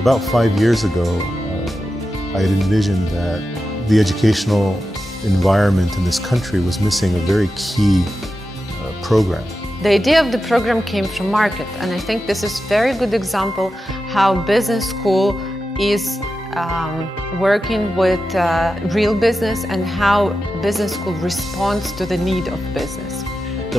about five years ago, uh, I had envisioned that the educational environment in this country was missing a very key uh, program. The idea of the program came from market, and I think this is a very good example how business school is um, working with uh, real business and how business school responds to the need of business. The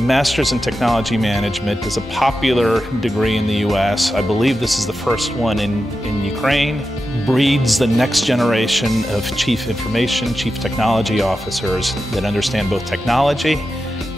Master's in Technology Management is a popular degree in the U.S. I believe this is the first one in, in Ukraine. Breeds the next generation of Chief Information, Chief Technology Officers that understand both technology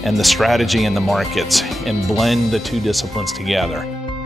and the strategy and the markets and blend the two disciplines together.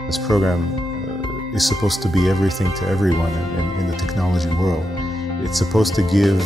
This program uh, is supposed to be everything to everyone in, in, in the technology world. It's supposed to give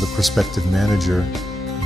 the prospective manager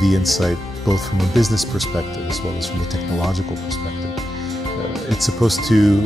the insight both from a business perspective as well as from a technological perspective. Uh, it's supposed to,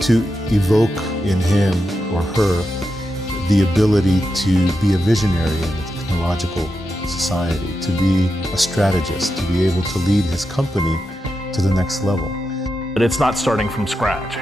to evoke in him or her the ability to be a visionary in the technological society, to be a strategist, to be able to lead his company to the next level. But it's not starting from scratch.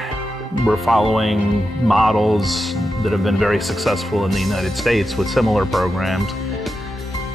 We're following models that have been very successful in the United States with similar programs,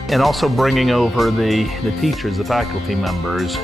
and also bringing over the, the teachers, the faculty members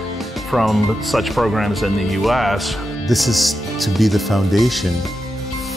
from such programs in the U.S. This is to be the foundation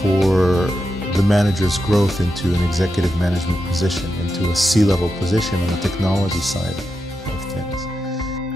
for the manager's growth into an executive management position, into a C-level position on the technology side of things.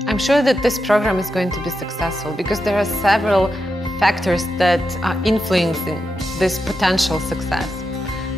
I'm sure that this program is going to be successful because there are several factors that are influencing this potential success.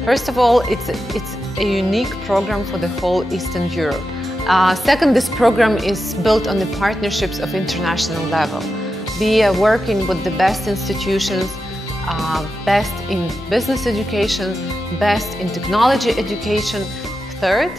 First of all, it's, it's a unique program for the whole Eastern Europe. Uh, second, this program is built on the partnerships of international level. We are working with the best institutions uh, best in business education, best in technology education. Third,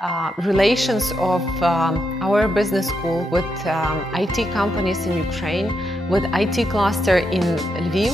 uh, relations of um, our business school with um, IT companies in Ukraine, with IT cluster in Lviv,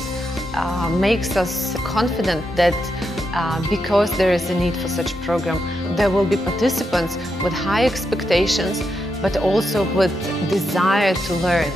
uh, makes us confident that uh, because there is a need for such program, there will be participants with high expectations, but also with desire to learn.